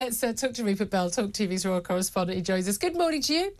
Let's uh, talk to Rupert Bell, Talk TV's royal correspondent. He joins us. Good morning to you.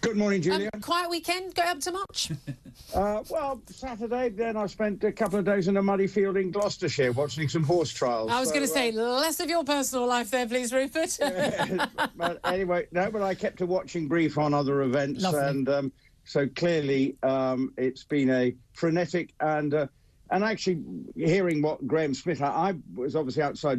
Good morning, Julia. Um, quiet weekend. Go up to much? uh, well, Saturday, then I spent a couple of days in a muddy field in Gloucestershire watching some horse trials. I was so, going to say uh, less of your personal life there, please, Rupert. but anyway, no, but I kept a watching brief on other events, Lovely. and um, so clearly um, it's been a frenetic and. And actually, hearing what Graham Smith, I, I was obviously outside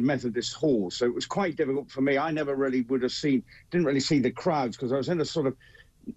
Methodist Hall, so it was quite difficult for me. I never really would have seen, didn't really see the crowds because I was in a sort of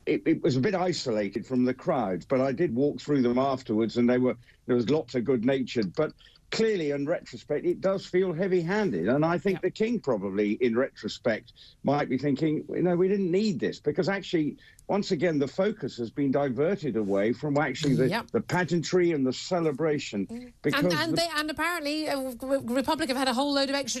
it, it, was a bit isolated from the crowds, but I did walk through them afterwards, and they were there was lots of good natured. But clearly, in retrospect, it does feel heavy-handed, and I think the king probably, in retrospect, might be thinking, you know, we didn't need this because actually, once again, the focus has been diverted away from actually the, Yep. the pageantry and the celebration. Because and and, the- they, and apparently, uh, Republic have had a whole load of extra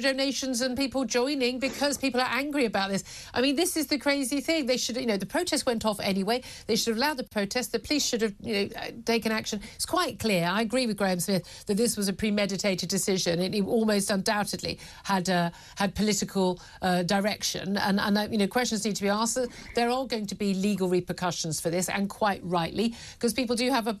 donations and people joining because people are angry about this. I mean, this is the crazy thing. They should, you know, the protest went off anyway. They should have allowed the protest. The police should have, you know, uh, taken action. It's quite clear. I agree with Graham Smith that this was a premeditated decision. It, almost undoubtedly had uh, had political uh, direction, and and uh, you know, questions need to be asked. There are going to be legal repercussions for this, and quite rightly, because people do have a,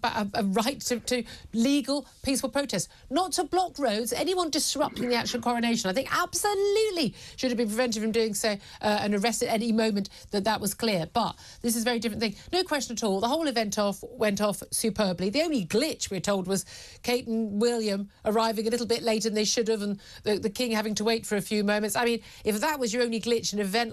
a, a right to, to legal, peaceful protest, not to block roads. Anyone disrupting the actual coronation, I think, absolutely should have been prevented from doing so uh, and arrested at any moment that that was clear. But this is a very different thing. No question at all. The whole event off went off superbly. The only glitch we're told was Kate and William arriving a little bit later than they should have, and the, the king having to wait for a few moments. I mean, if that was your only glitch in an event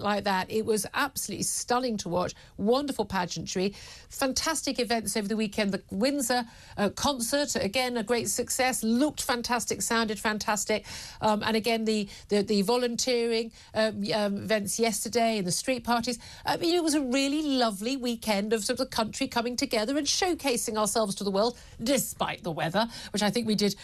like that, it was absolutely stunning to watch. Wonderful pageantry, fantastic events over the weekend. The Windsor uh, concert, again, a great success. Looked fantastic, sounded fantastic, um, and again the the, the volunteering um, um, events yesterday and the street parties. I mean, it was a really lovely weekend of sort of the country coming together and showcasing ourselves to the world, despite the weather, which I think we did.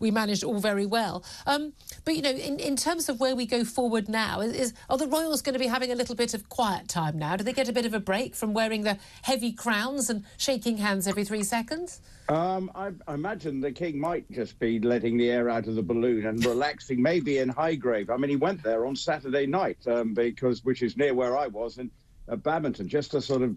We managed all very well. Um, but you know, in, in terms of where we go forward now, is, are the royals going to be having a little bit of quiet time now? Do they get a bit of a break from wearing the heavy crowns and shaking hands every three seconds? Um, I, I imagine the king might just be letting the air out of the balloon and relaxing, maybe in Highgrove. I mean, he went there on Saturday night um, because, which is near where I was in uh, Badminton, just to sort of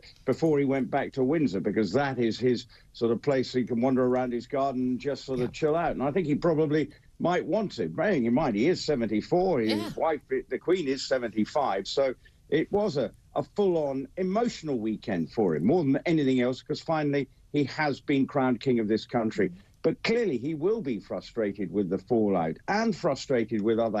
before he went back to Windsor, because that is his sort of place he can wander around his garden and just sort of chill out. And I think he probably might want to. Bearing in mind, he is 74. His Yeah. wife, the Queen, is 75. So it was a, a full-on emotional weekend for him, more than anything else, because finally he has been crowned king of this country. But clearly, he will be frustrated with the fallout and frustrated with other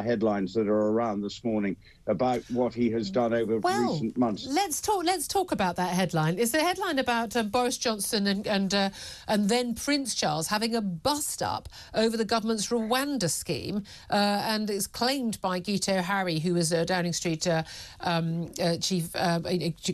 headlines that are around this morning about what he has done over Well, recent months. let's talk. Let's talk about that headline. It's the headline about um, Boris Johnson and and uh, and then Prince Charles having a bust up over the government's Rwanda scheme, uh, and it's claimed by Guto Harri, who was uh, Downing Street uh, um, uh, chief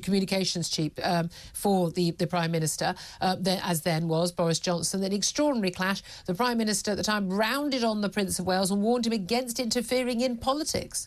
communications chief um, for the the Prime Minister, uh, as then was Boris Johnson. An extraordinary clash. The Prime Minister at the time rounded on the Prince of Wales and warned him against interfering in politics.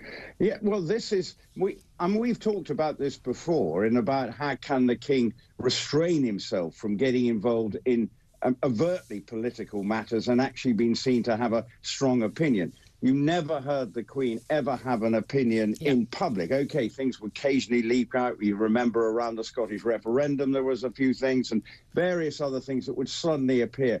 Yeah, well, this is we. I mean, we've talked about this before, and about how can the king restrain himself from getting involved in um, overtly political matters and actually being seen to have a strong opinion. You never heard the Queen ever have an opinion in public. Okay, things would occasionally leak out. You remember around the Scottish referendum, there was a few things and various other things that would suddenly appear.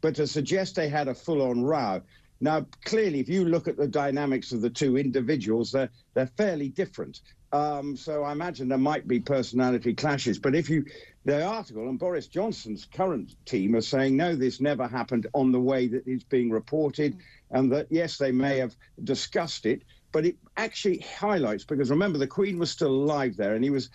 But to suggest they had a full-on row, now, clearly, if you look at the dynamics of the two individuals, they're, they're fairly different. Um, so I imagine there might be personality clashes. But if you, the article and Boris Johnson's current team are saying, no, this never happened on the way that it's being reported, and that, yes, they may have discussed it, but it actually highlights because remember the Queen was still alive there, and he was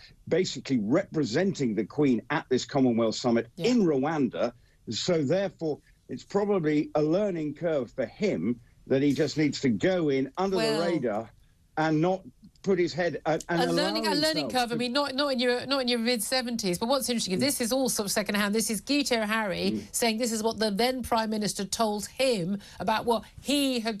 basically representing the Queen at this Commonwealth summit Yeah. in Rwanda. So therefore, it's probably a learning curve for him that he just needs to go in under Well- the radar and not put his head and, and a learning a learning curve. I mean, not not in your not in your mid seventies. But what's interesting, mm. this is all sort of second hand. This is Guto Harri mm. saying this is what the then prime minister told him about what he had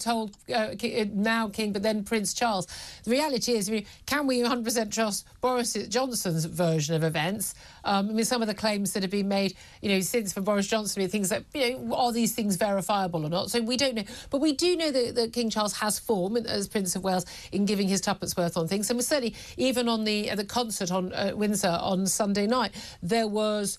told uh, uh now King, but then Prince Charles. The reality is, I mean, can we 100 percent trust Boris Johnson's version of events? Um, I mean, some of the claims that have been made, you know, since for Boris Johnson, things that you know, are these things verifiable or not? So we don't know, but we do know that, that King Charles has form as Prince of Wales in giving his tuppence worth on things. And certainly, even on the the concert on uh, Windsor on Sunday night, there was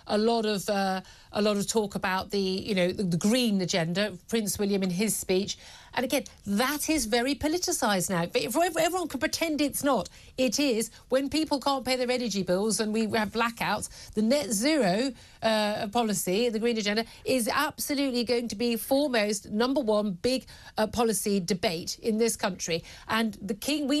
a lot of uh, a lot of talk about the you know the, the green agenda. Prince William in his speech. And again, that is very politicised now. But if everyone can pretend it's not, it is. When people can't pay their energy bills and we have blackouts, the net zero uh, policy, the green agenda, is absolutely going to be foremost number one big uh, policy debate in this country. And the king, we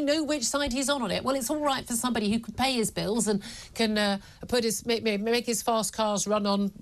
know which side he's on on it. Well, it's all right for somebody who can pay his bills and can uh, put his make, make his fast cars run on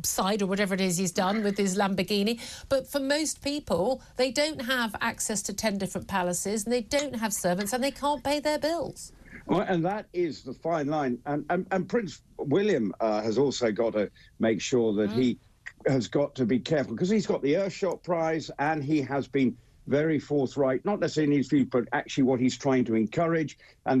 side or whatever it is he's done with his Lamborghini. But for most people, they don't have access to 10 different palaces and they don't have servants and they can't pay their bills. Well, and that is the fine line. And, and, and Prince William uh, has also got to make sure that mm. he has got to be careful because he's got the Earthshot Prize and he has been very forthright, not necessarily in his view, but actually what he's trying to encourage. And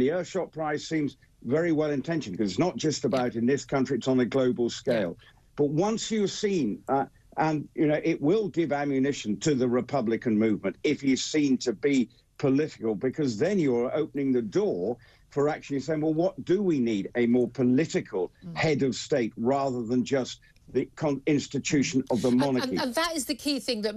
the Earthshot Prize seems very well intentioned because it's not just about in this country, it's on a global scale. Yeah. But once you've seen, uh, and you know, it will give ammunition to the Republican movement if he's seen to be political, because then you're opening the door for actually saying, well, what do we need? A more political mm. head of state rather than just the institution of the monarchy. And, and, and, that is the key thing that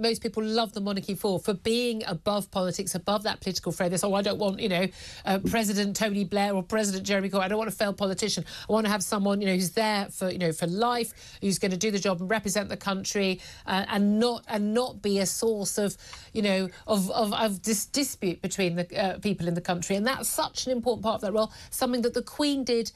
most people love the monarchy for, for being above politics, above that political fray. They say, oh, I don't want, you know, uh, President Tony Blair or President Jeremy Corbyn. I don't want a failed politician. I want to have someone, you know, who's there for, you know, for life, who's going to do the job and represent the country, uh, and not and not be a source of, you know, of of, of dis- dispute between the uh, people in the country. And that's such an important part of that role. Something that the Queen did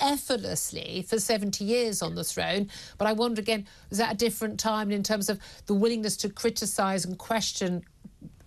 effortlessly for 70 years on the throne. But I wonder again, was that a different time in terms of the willingness to criticise and question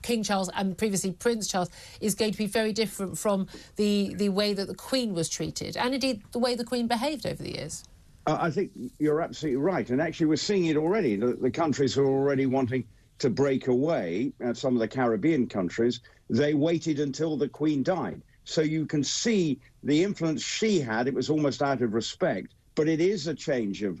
King Charles and previously Prince Charles is going to be very different from the, the way that the Queen was treated and indeed the way the Queen behaved over the years? Uh, I think you're absolutely right. And actually, we're seeing it already. The, the countries are already wanting to break away, uh, some of the Caribbean countries, they waited until the Queen died. So you can see the influence she had. It was almost out of respect, but it is a change of,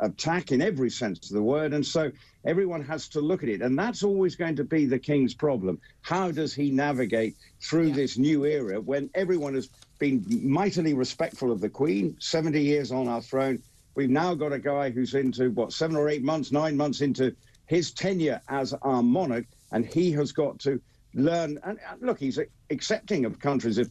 of tack in every sense of the word. And so everyone has to look at it. And that's always going to be the king's problem. How does he navigate through yeah. this new era when everyone has been mightily respectful of the queen, 70 years on our throne? We've now got a guy who's into, what, seven or eight months, nine months into his tenure as our monarch, and he has got to learn. And look, he's accepting of countries if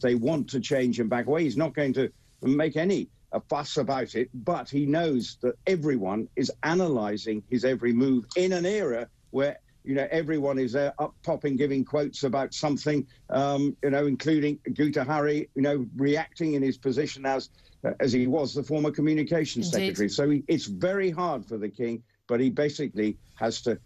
they want to change him back away. He's not going to make any a fuss about it, but he knows that everyone is analysing his every move in an era where you know everyone is uh, up popping, giving quotes about something. Um, you know, including Guto Harri. You know, reacting in his position as uh, as he was the former communications Indeed. secretary. So he, it's very hard for the king but he basically has to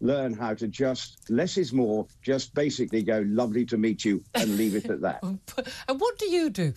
learn how to just less is more, just basically go, lovely to meet you, and leave it at that. and what do you do?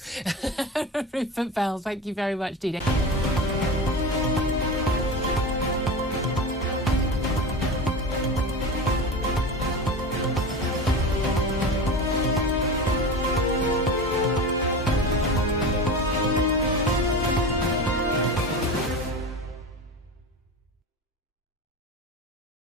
Rupert Bell, thank you very much, Dina.